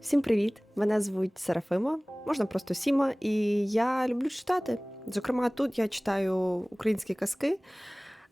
Всім привіт! Мене звуть Серафима, можна просто Сіма, і я люблю читати. Зокрема, тут я читаю українські казки.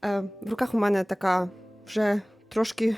Е, В руках у мене така вже трошки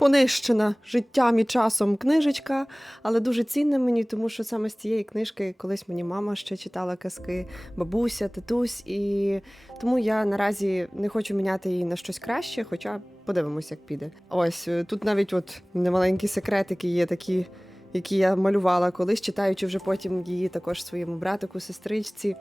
понищена життям і часом книжечка, але дуже цінна мені, тому що саме з цієї книжки колись мені мама ще читала казки, бабуся, татусь, і тому я наразі не хочу міняти її на щось краще, хоча подивимось, як піде. Ось е, тут навіть от немаленькі секретики є такі, які я малювала колись, читаючи вже потім її також своєму братику, сестричці.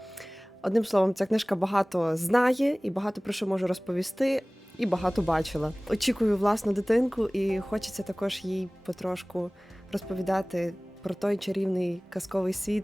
Одним словом, ця книжка багато знає і багато про що може розповісти, і багато бачила. Очікую власну дитинку, і хочеться також їй потрошку розповідати про той чарівний казковий світ,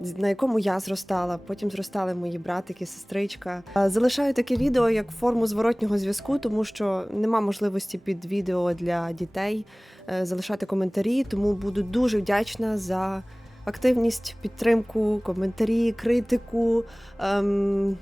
на якому я зростала. Потім зростали мої братики, сестричка. Залишаю таке відео як форму зворотнього зв'язку, тому що нема можливості під відео для дітей е, залишати коментарі. Тому буду дуже вдячна за активність, підтримку, коментарі, критику. Ем,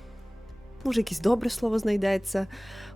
може, якесь добре слово знайдеться.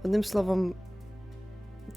Одним словом,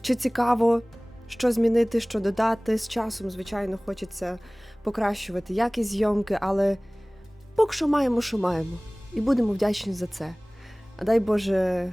чи цікаво, що змінити, що додати. З часом, звичайно, хочеться покращувати якість зйомки, але поки що маємо, що маємо. І будемо вдячні за це. А дай Боже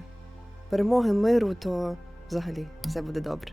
перемоги, миру, то взагалі все буде добре.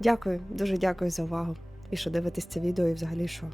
Дякую, дуже дякую за увагу. І що дивитесь це відео, і взагалі що,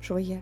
що є.